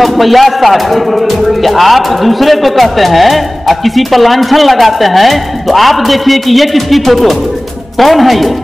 हूँ फैयाज साहब कि आप दूसरे को कहते हैं और किसी पर लांछन लगाते हैं तो आप देखिए कि ये किसकी फ़ोटो है? कौन है ये?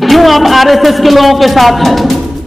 क्यों आप आरएसएस के लोगों के साथ हैं?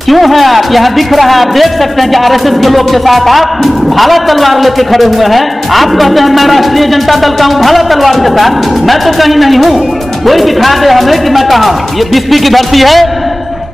क्यों हैं आप? यहाँ दिख रहा है, आप देख सकते हैं कि आरएसएस के लोग के साथ आप भाला तलवार लेके खड़े हुए हैं। आप कहते हैं, मैं राष्ट्रीय जनता दल का हूँ, भाला तलवार के साथ। मैं तो कहीं नहीं हूँ। कोई दिखा दे हमें कि मैं कहा ये बिस्ती की धरती है।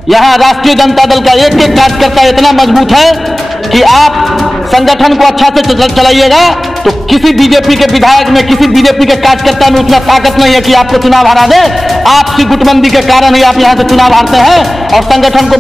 यहाँ राष्ट्रीय जनता दल का एक एक कार्यकर्ता इतना मज़बूत है कि आप संगठन को अच्छा से चलाइएगा तो किसी बीजेपी के विधायक में, किसी बीजेपी के कार्यकर्ता में उतना ताकत नहीं है कि आपको चुनाव हरा दे। आपसी गुटबंदी के कारण ही आप यहाँ से चुनाव हारते हैं और संगठन को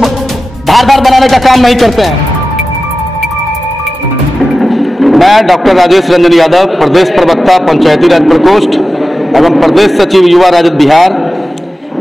धारदार बनाने का काम नहीं करते हैं। मैं डॉक्टर राजेश रंजन यादव, प्रदेश प्रवक्ता, पंचायती राज प्रकोष्ठ एवं प्रदेश सचिव युवा राजद बिहार।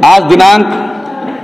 आज दिनांक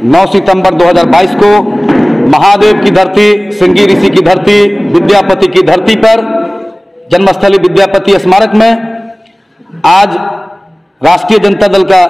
9 सितंबर 2022 को महादेव की धरती सिंगी ऋषि की धरती, विद्यापति की धरती पर, जन्मस्थली विद्यापति स्मारक में, आज राष्ट्रीय जनता दल का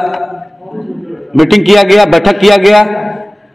मीटिंग किया गया, बैठक किया गया।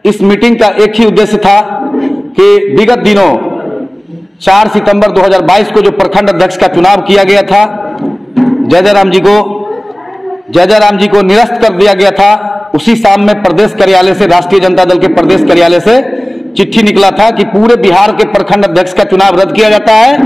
इस मीटिंग का एक ही उद्देश्य था कि विगत दिनों 4 सितंबर 2022 को जो प्रखंड अध्यक्ष का चुनाव किया गया था, जय जयराम जी को, जय जयराम जी को निरस्त कर दिया गया था। उसी शाम में प्रदेश कार्यालय से, राष्ट्रीय जनता दल के प्रदेश कार्यालय से चिट्ठी निकला था कि पूरे बिहार के प्रखंड अध्यक्ष का चुनाव रद्द किया जाता है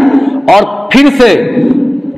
और फिर से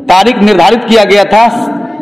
तारीख निर्धारित किया गया था।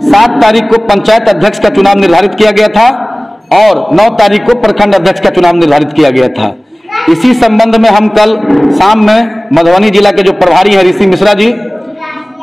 सात तारीख को पंचायत अध्यक्ष का चुनाव निर्धारित किया गया था और नौ तारीख को प्रखंड अध्यक्ष का चुनाव निर्धारित किया गया था। इसी संबंध में हम कल शाम में मधुबनी जिला के जो प्रभारी हैं ऋषि मिश्रा जी,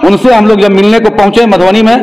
उनसे हम लोग जब मिलने को पहुँचे मधुबनी में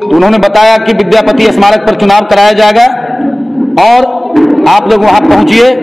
तो उन्होंने बताया कि विद्यापति स्मारक पर चुनाव कराया जाएगा और आप लोग वहाँ पहुंचिए।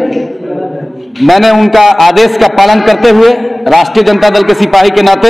मैंने उनका आदेश का पालन करते हुए राष्ट्रीय जनता दल के सिपाही के नाते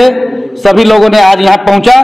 सभी लोगों ने आज यहाँ पहुँचा।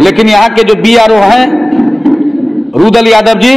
लेकिन यहाँ के जो बी आर ओ हैं, रुदल यादव जी,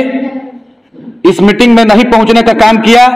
इस मीटिंग में नहीं पहुँचने का काम किया,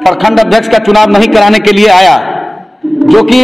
प्रखंड अध्यक्ष का चुनाव नहीं कराने के लिए आया, जो कि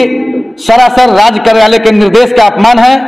सरासर राज्य कार्यालय के निर्देश का अपमान है,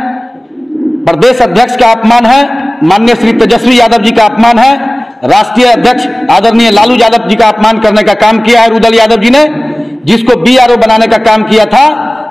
प्रदेश अध्यक्ष का अपमान है, माननीय श्री तेजस्वी यादव जी का अपमान है राष्ट्रीय अध्यक्ष आदरणीय लालू यादव जी का अपमान करने का काम किया है रुदल यादव जी ने, जिसको बीआरओ बनाने का काम किया था।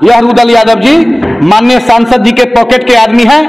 यह रुदल यादव जी माननीय सांसद जी के पॉकेट के आदमी हैं।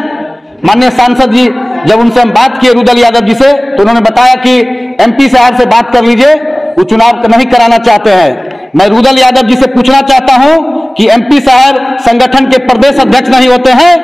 माननीय सांसद जी, जब उनसे हम बात किए रुदल यादव जी से तो उन्होंने बताया कि एमपी साहब से बात कर लीजिए, वो चुनाव नहीं कराना चाहते हैं। मैं रुदल यादव जी से पूछना चाहता हूँ कि एमपी साहब संगठन के प्रदेश अध्यक्ष नहीं होते हैं।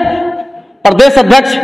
प्रदेश अध्यक्ष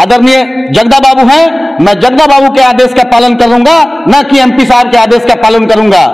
आदरणीय जगदा बाबू हैं, मैं जगदा बाबू के आदेश का पालन करूँगा, न कि एमपी साहब के आदेश का पालन करूँगा।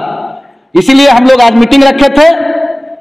इसीलिए हम लोग आज मीटिंग रखे थे।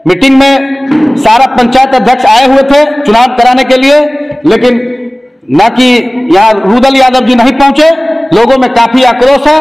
मीटिंग में सारा पंचायत अध्यक्ष आए हुए थे चुनाव कराने के लिए, लेकिन न कि यहाँ रुदल यादव जी नहीं पहुँचे। लोगों में काफ़ी आक्रोश है।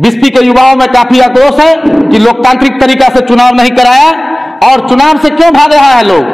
बिस्पी के युवाओं में काफ़ी आक्रोश है कि लोकतांत्रिक तरीका से चुनाव नहीं कराया। और चुनाव से क्यों भाग रहा है लोग?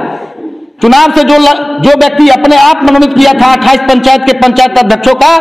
चुनाव से जो ल- जो व्यक्ति अपने आप मनोनीत किया था 28 पंचायत के पंचायत अध्यक्षों का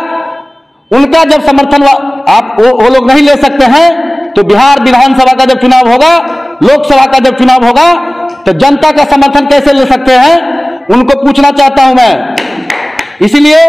उनका जब समर्थन आप वो, वो लोग नहीं ले सकते हैं तो बिहार विधानसभा का जब चुनाव होगा लोकसभा का जब चुनाव होगा तो जनता का समर्थन कैसे ले सकते हैं उनको पूछना चाहता हूँ मैं। इसीलिए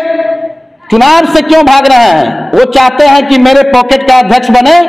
चुनाव से क्यों भाग रहे हैं? वो चाहते हैं कि मेरे पॉकेट का अध्यक्ष बने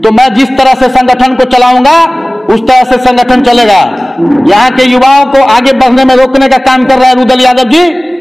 तो मैं जिस तरह से संगठन को चलाऊँगा उस तरह से संगठन चलेगा। यहाँ के युवाओं को आगे बढ़ने में रोकने का काम कर रहा है रुदल यादव जी।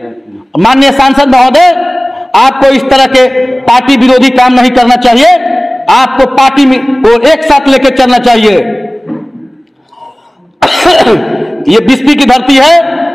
माननीय सांसद महोदय, आपको इस तरह के पार्टी विरोधी काम नहीं करना चाहिए। आपको पार्टी में को एक साथ लेकर चलना चाहिए। ये बिस्पी की धरती है।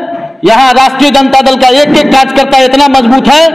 यहाँ राष्ट्रीय जनता दल का एक एक कार्यकर्ता इतना मज़बूत है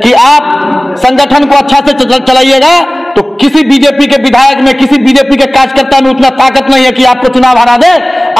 कि आप संगठन को अच्छा से चल- चलाइएगा। तो किसी बीजेपी के विधायक में, किसी बीजेपी के कार्यकर्ता में उतना ताकत नहीं है कि आपको चुनाव हरा दे।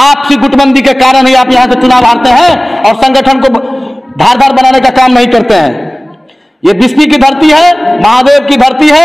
आपसी गुटबंदी के कारण ही आप यहाँ से चुनाव हारते हैं और संगठन को धारदार बनाने का काम नहीं करते हैं। ये बिस्पी की धरती है, महादेव की धरती है,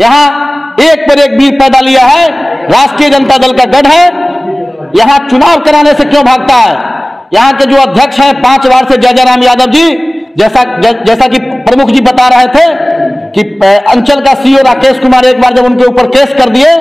यहाँ एक पर एक वीर पैदा लिया है, राष्ट्रीय जनता दल का गढ़ है, यहाँ चुनाव कराने से क्यों भागता है? यहाँ के जो अध्यक्ष हैं, पाँच बार से जय जयराम यादव जी, जैसा जैसा कि प्रमुख जी बता रहे थे कि अंचल का सीओ राकेश कुमार एक बार जब उनके ऊपर केस कर दिए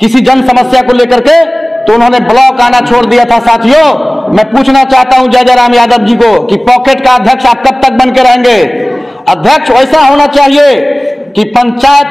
किसी जन समस्या को लेकर के तो उन्होंने ब्लॉक आना छोड़ दिया था। साथियों, मैं पूछना चाहता हूँ जय जयराम यादव जी को कि पॉकेट का अध्यक्ष आप कब तक बन के रहेंगे? अध्यक्ष, वैसा होना चाहिए कि पंचायत,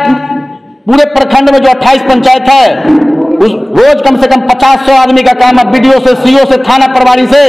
पूरे प्रखंड में जो 28 पंचायत है उस रोज कम से कम पचास सौ आदमी का काम अब बीडीओ से, सीओ से, थाना प्रभारी से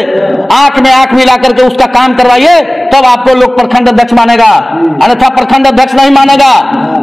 आँख में आँख मिला करके उसका काम करवाइए, तब आपको लोग प्रखंड अध्यक्ष मानेगा। अन्यथा प्रखंड अध्यक्ष नहीं मानेगा।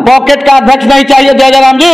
पॉकेट का अध्यक्ष नहीं चाहिए, जय जयराम जी।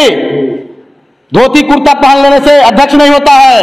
धोती कुर्ता पहन लेने से अध्यक्ष नहीं होता है।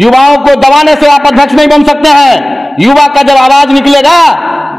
युवाओं को दबाने से आप अध्यक्ष नहीं बन सकते हैं। युवा का जब आवाज़ निकलेगा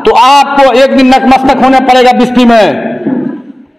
तो आपको एक दिन नतमस्तक होने पड़ेगा बिस्ती में।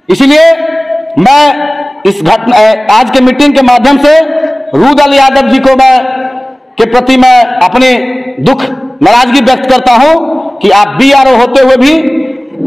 इसलिए मैं इस घटना आज के मीटिंग के माध्यम से रूदल यादव जी को मैं के प्रति मैं अपनी दुख नाराज़गी व्यक्त करता हूँ कि आप बीआरओ होते हुए भी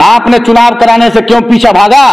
आपने चुनाव कराने से क्यों पीछा भागा?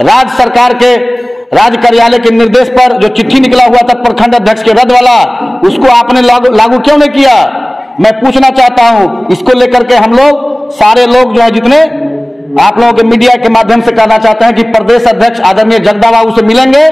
राज्य सरकार के राज्य कार्यालय के निर्देश पर जो चिट्ठी निकला हुआ था प्रखंड अध्यक्ष के रद्द वाला उसको आपने लागू, लागू क्यों नहीं किया? मैं पूछना चाहता हूँ इसको लेकर के हम लोग सारे लोग जो है जितने आप लोगों के मीडिया के माध्यम से कहना चाहते हैं कि प्रदेश अध्यक्ष आदरणीय जगदा बाबू से मिलेंगे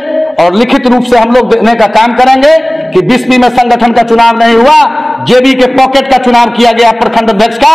और लिखित रूप से हम लोग देने का काम करेंगे कि बीसवीं में संगठन का चुनाव नहीं हुआ, जेबी के पॉकेट का चुनाव किया गया प्रखंड अध्यक्ष का।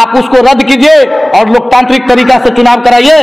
आप उसको रद्द कीजिए और लोकतांत्रिक तरीका से चुनाव कराइए।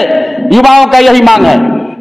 युवाओं का यही मांग है।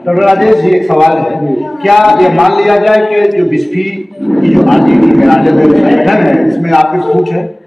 राजेश जी एक सवाल है। क्या ये मान लिया जाए कि जो बिस्फी की जो में राजद संगठन है, इसमें आपकी फूट है?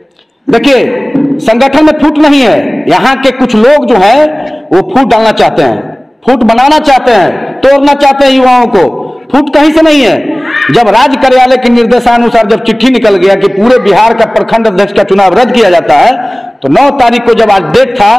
देखिए, संगठन में फूट नहीं है। यहाँ के कुछ लोग जो है, वो फूट डालना चाहते हैं। फूट बनाना चाहते हैं, तोड़ना चाहते हैं युवाओं को। फूट कहीं से नहीं है। जब राज्य कार्यालय के निर्देशानुसार जब चिट्ठी निकल गया कि पूरे बिहार का प्रखंड अध्यक्ष का चुनाव रद्द किया जाता है तो 9 तारीख को जब आज डेट था,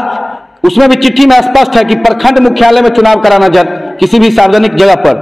उसमें भी चिट्ठी में स्पष्ट है कि प्रखंड मुख्यालय में चुनाव कराना किसी भी सार्वजनिक जगह पर।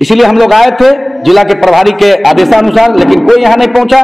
इसीलिए हम लोग आए थे जिला के प्रभारी के आदेशानुसार लेकिन कोई यहाँ नहीं पहुँचा।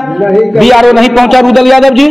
बीआरओ नहीं पहुँचा रुदल यादव जी।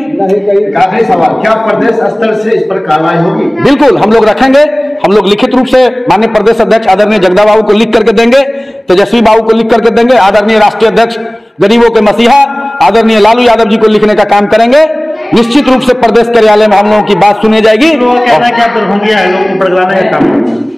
आखिरी सवाल? क्या प्रदेश स्तर से इस पर कार्रवाई होगी? बिल्कुल हम लोग रखेंगे। हम लोग लिखित रूप से माननीय प्रदेश अध्यक्ष आदरणीय जगदा बाबू को लिख करके देंगे तेजस्वी बाबू को लिख करके देंगे आदरणीय राष्ट्रीय अध्यक्ष गरीबों के मसीहा आदरणीय लालू यादव जी को लिखने का काम करेंगे। निश्चित रूप से प्रदेश कार्यालय में हम लोगों की बात सुनी जाएगी।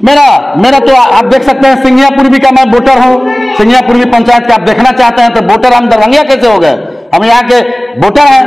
मेरा मेरा तो आप देख सकते हैं सिंघिया पूर्वी का मैं वोटर हूँ। सिंघिया पूर्वी पंचायत का आप देखना चाहते हैं तो वोटर हम दरभंगिया कैसे हो गए? हम यहाँ के वोटर हैं।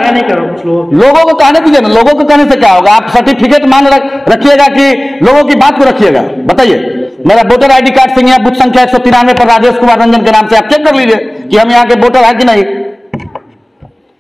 लोगों को। कहने दीजिए ना लोगों को कहने से क्या होगा? आप सर्टिफिकेट मान रखिएगा कि लोगों की बात को रखिएगा। बताइए। मेरा voter ID card Singhia booth संख्या एक सौ तिरानवे पर राजेश कुमार रंजन के नाम से आप चेक कर लीजिए कि हम यहाँ के वोटर है कि नहीं।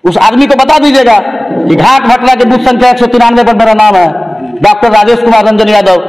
उस आदमी को बता दीजिएगा कि घाट भटला के बूथ संख्या एक सौ तिरानवे पर मेरा नाम है। डॉक्टर राजेश कुमार रंजन यादव।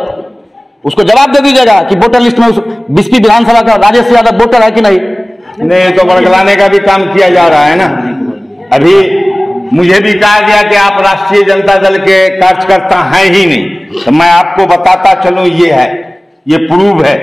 उसको जवाब दे दीजिएगा कि वोटर लिस्ट में उस बिस्पी विधानसभा का राजेश यादव वोटर है कि नहीं? नहीं तो बरगलाने का भी काम किया जा रहा है ना। अभी मुझे भी कहा गया कि आप राष्ट्रीय जनता दल के कार्यकर्ता हैं ही नहीं। तो मैं आपको बताता चलूँ ये है ये प्रूव है।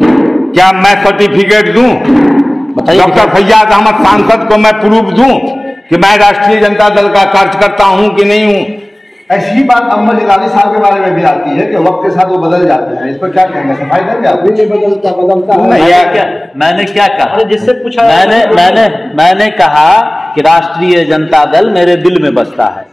क्या मैं सर्टिफिकेट दूँ? डॉक्टर फैयाज अहमद सांसद को मैं प्रूफ दूँ? कि मैं राष्ट्रीय जनता दल का कार्यकर्ता हूँ कि नहीं हूँ? ऐसी ही बात अम्मद इलानी साहब के बारे में भी आती है कि वक्त के साथ वो बदल जाते हैं। इस पर क्या कहेंगे? सफ़ाई देंगे आप नहीं बदलता बदलता। मैंने क्या मैंने क्या कहा? जिससे पूछा मैंने मैंने मैंने कहा कि राष्ट्रीय जनता दल मेरे दिल में बसता है।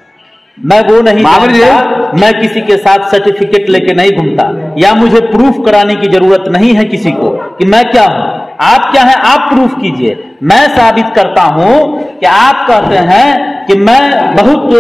मैं वो नहीं जानता मैं किसी के साथ सर्टिफिकेट लेके नहीं घूमता। या मुझे प्रूफ कराने की ज़रूरत नहीं है किसी को कि मैं क्या हूँ? आप क्या है? आप प्रूफ कीजिए। मैं साबित करता हूँ कि आप कहते हैं कि मैं बहुत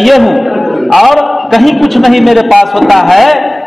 ये हूँ। और कहीं कुछ नहीं मेरे पास होता है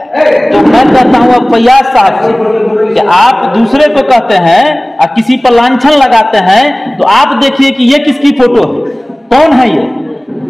तो मैं कहता हूँ अब फैयाज साहब से कि आप दूसरे को कहते हैं, और किसी पर लाछन लगाते हैं तो आप देखिए कि ये किसकी फ़ोटो है? कौन है ये?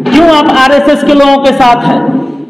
क्यों आप आरएसएस के लोगों के साथ हैं?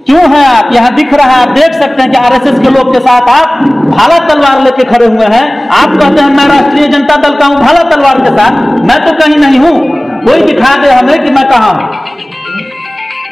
क्यों है आप? यहाँ दिख रहा है, आप देख सकते हैं कि आरएसएस के लोग के साथ आप भाला तलवार लेके खड़े हुए हैं। आप कहते हैं, मैं राष्ट्रीय जनता दल का हूँ, भाला तलवार के साथ। मैं तो कहीं नहीं हूँ। कोई दिखा दे हमें कि मैं कहा हूँ।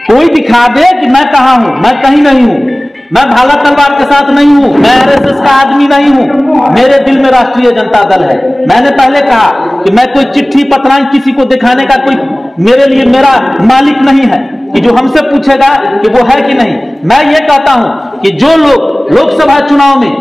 कोई दिखा दे कि मैं कहा हूँ। मैं कहीं नहीं हूँ। मैं भाला तलवार के साथ नहीं हूँ। मैं आरएसएस का आदमी नहीं हूँ। मेरे दिल में राष्ट्रीय जनता दल है। मैंने पहले कहा कि मैं कोई चिट्ठी पत्रांक किसी को दिखाने का कोई मेरे लिए मेरा मालिक नहीं है। कि जो हमसे पूछेगा कि वो है कि नहीं। मैं ये कहता हूँ कि जो लोग लोकसभा चुनाव में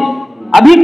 अभी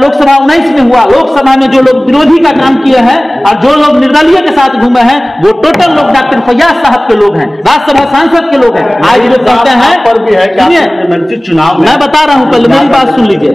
लोकसभा उन्नीस में हुआ लोकसभा में जो लोग विरोधी का काम किए हैं और जो लोग निर्दलीय के साथ घूमे हैं वो टोटल लोग डॉक्टर फैयाज साहब के लोग हैं राज्यसभा सांसद के लोग हैं। आज जो कहते हैं पर भी है चुनाव मैं बता रहा हूँ पहले मेरी बात सुन लीजिए।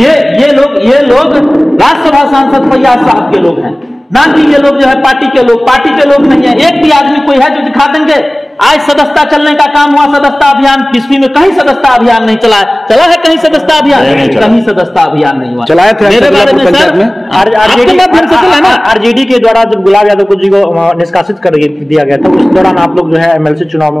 ये ये लोग ये लोग राज्यसभा सांसद फैयाज साहब के लोग हैं। ना कि ये लोग जो है पार्टी के लोग पार्टी के लोग नहीं है। एक भी आदमी कोई है जो दिखा देंगे आज सदस्यता चलने का काम हुआ सदस्यता अभियान किसपी में कहीं सदस्यता अभियान नहीं चला है? चला है कहीं सदस्यता अभियान। कहीं सदस्यता अभियान नहीं हुआ। चलाए थे मेरे बारे में सर आपके आरजेडी माध्यम से चला ना? आरजेडी के द्वारा जब गुलाब यादव को जी को निष्कासित कर दिया गया था उस दौरान आप लोग जो है एमएलसी चुनाव में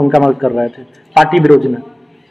उनका मदद कर रहे थे पार्टी विरोधी में।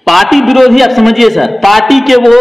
पार्टी विरोधी आप समझिए सर पार्टी के वो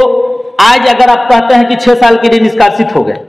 आज अगर आप कहते हैं कि छह साल के लिए निष्कासित हो गए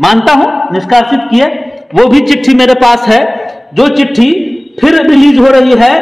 मानता हूँ निष्कासित किए वो भी चिट्ठी मेरे पास है जो चिट्ठी फिर रिलीज़ हो रही है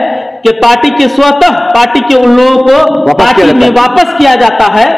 कि पार्टी के स्वतः पार्टी के उन लोगों को पार्टी में वापस किया जाता है।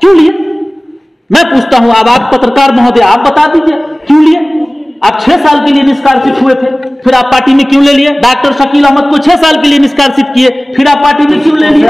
क्यों लिए? मैं पूछता हूँ अब आप पत्रकार महोदय आप बता दीजिए क्यों लिए? आप छह साल के लिए निष्कासित हुए थे फिर आप पार्टी में क्यों ले लिए? डॉक्टर शकील अहमद को छह साल के लिए निष्कासित किए फिर आप पार्टी में क्यों ले लिए?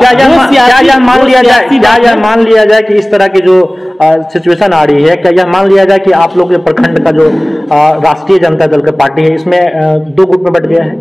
क्या यह वो मा- क्या सियासी- यह मान लिया जाए क्या यह मान लिया जाए कि इस तरह की जो सिचुएशन आ रही है? क्या यह मान लिया जाए कि आप लोग जो प्रखंड का जो राष्ट्रीय जनता दल का पार्टी है इसमें दो गुट में बट गया है?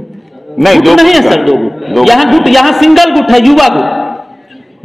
नहीं गुट दो नहीं है सर दो गुट। यहाँ गुट यहाँ सिंगल गुट है युवा गुट।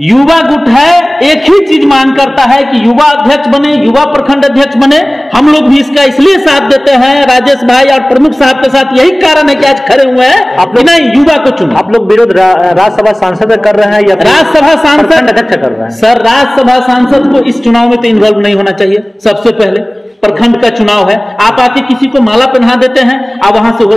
युवा गुट है एक ही चीज़ मांग करता है कि युवा अध्यक्ष बने युवा प्रखंड अध्यक्ष बने। हम लोग भी इसका इसलिए साथ देते हैं राजेश भाई और प्रमुख साहब के साथ यही कारण है कि आज खड़े हुए हैं आप लोग- नहीं युवा को चुनो। आप लोग विरोध रा- राज्यसभा सांसद कर रहे हैं या राज्यसभा सांसद अध्यक्ष कर रहे हैं? सर राज्यसभा सांसद को इस चुनाव में तो इन्वॉल्व नहीं होना चाहिए सबसे पहले। प्रखंड का चुनाव है। आप आके किसी को माला पहना देते हैं अब वहाँ से हो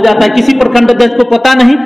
जाता है। किसी प्रखंड अध्यक्ष को पता नहीं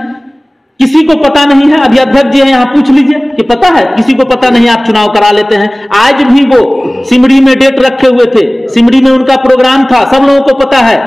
किसी को पता नहीं है अभी अध्यक्ष जी है यहाँ पूछ लीजिए कि पता है? किसी को पता नहीं आप चुनाव करा लेते हैं। आज भी वो सिमरी में डेट रखे हुए थे। सिमरी में उनका प्रोग्राम था सब लोगों को पता है।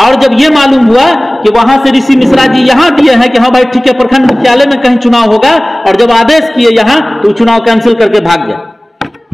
और जब ये मालूम हुआ कि वहाँ से ऋषि मिश्रा जी यहाँ दिए हैं कि हाँ भाई ठीक है प्रखंड मुख्यालय में कहीं चुनाव होगा और जब आदेश किए यहाँ तो चुनाव कैंसिल करके भाग गया।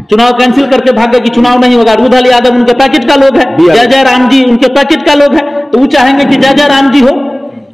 चुनाव कैंसिल करके भाग गया कि चुनाव नहीं होगा। रुदल यादव उनके पैकेट का लोग है। जय जय राम जी उनके पैकेट का लोग है। तो वो चाहेंगे कि जय जय राम जी हो।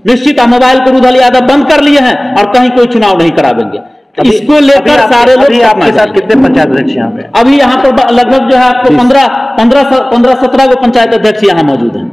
निश्चित मोबाइल को रुदल यादव बंद कर लिए हैं और कहीं कोई चुनाव नहीं करावेंगे अभी- इसको लेकर सारे लोग आपके साथ कितने पंचायत अध्यक्ष यहाँ पे? अभी यहाँ पर लगभग जो है आपको पंद्रह पंद्रह पंद्रह सत्रह को पंचायत अध्यक्ष यहाँ मौजूद हैं।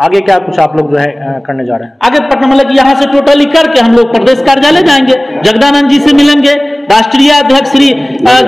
आगे क्या कुछ आप लोग जो है करने जा रहे हैं? आगे पटना मतलब यहाँ से टोटली करके हम लोग प्रदेश कार्यालय जाएँगे। जगदानंद जी से मिलेंगे राष्ट्रीय अध्यक्ष श्री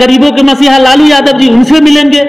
गरीबों के मसीहा लालू यादव जी उनसे मिलेंगे।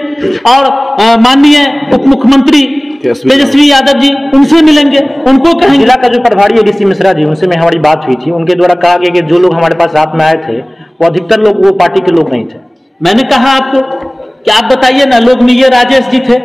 और माननीय उप मुख्यमंत्री तेजस्वी यादव जी उनसे मिलेंगे उनको कहेंगे। जिला का जो प्रभारी है डीसी मिश्रा जी उनसे में हमारी बात हुई थी। उनके द्वारा कहा गया कि जो लोग हमारे पास रात में आए थे वो अधिकतर लोग वो पार्टी के लोग नहीं थे। मैंने कहा आपको कि आप बताइए ना लोग में ये राजेश जी थे।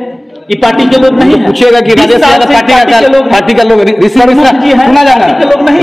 ये पार्टी के लोग नहीं पूछेगा कि राजेश यादव पार्टी का लोग पार्टी का लोग ऋषि मिश्रा सुना जाना।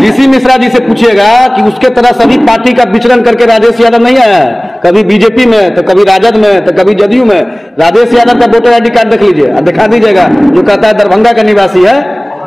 ऋषि मिश्रा जी से पूछिएगा कि उसके तरह सभी पार्टी का विचरण करके राजेश यादव नहीं आया है। कभी बीजेपी में तो कभी राजद में तो कभी जदयू में। राजेश यादव का वोटर आईडी कार्ड देख लीजिए। दिखा दीजिएगा। जो कहता है दरभंगा का निवासी है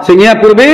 सिंघिया पूर्वी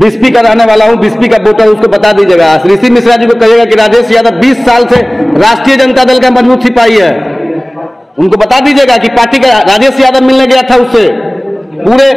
बिस्पी का रहने वाला हूँ बीसपी का वोटर उसको बता दीजिएगा। ऋषि मिश्रा जी को कहिएगा कि राजेश यादव 20 साल से राष्ट्रीय जनता दल का मज़बूत सिपाही है। उनको बता दीजिएगा कि पार्टी का राजेश यादव मिलने गया था उससे। पूरे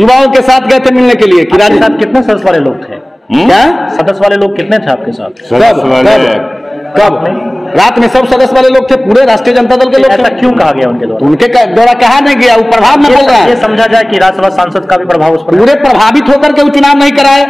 युवाओं के साथ गए थे मिलने के लिए कि राजेश साथ कितने सदस्य वाले लोग थे? हम्म? क्या? सदस्य वाले लोग कितने थे आपके साथ? कब? कब? रात में सब सदस्य वाले लोग थे पूरे राष्ट्रीय जनता दल के लोग ऐसा थे। क्यों कहा गया उनके द्वारा? उनके क- द्वारा कहा नहीं गया वो प्रभाव में बोल रहा ये है। समझा जाए कि राज्यसभा सांसद का भी प्रभाव उस पर पूरे प्रभावित होकर के वो चुनाव नहीं कराए।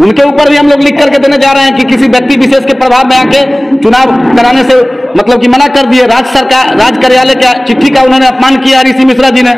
उनके ऊपर भी हम लोग लिख करके देने जा रहे हैं कि किसी व्यक्ति विशेष के प्रभाव में आके चुनाव कराने से मतलब कि मना कर दिए। राज्य सरकार राज्य कार्यालय का चिट्ठी का उन्होंने अपमान किया ऋषि मिश्रा जी ने।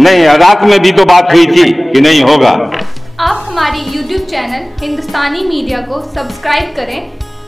नहीं रात में भी तो बात हुई थी कि नहीं होगा। आप हमारी YouTube चैनल हिंदुस्तानी मीडिया को सब्सक्राइब करें।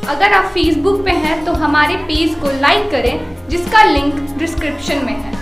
अगर आप Facebook पे हैं तो हमारे पेज को लाइक करें जिसका लिंक डिस्क्रिप्शन में है।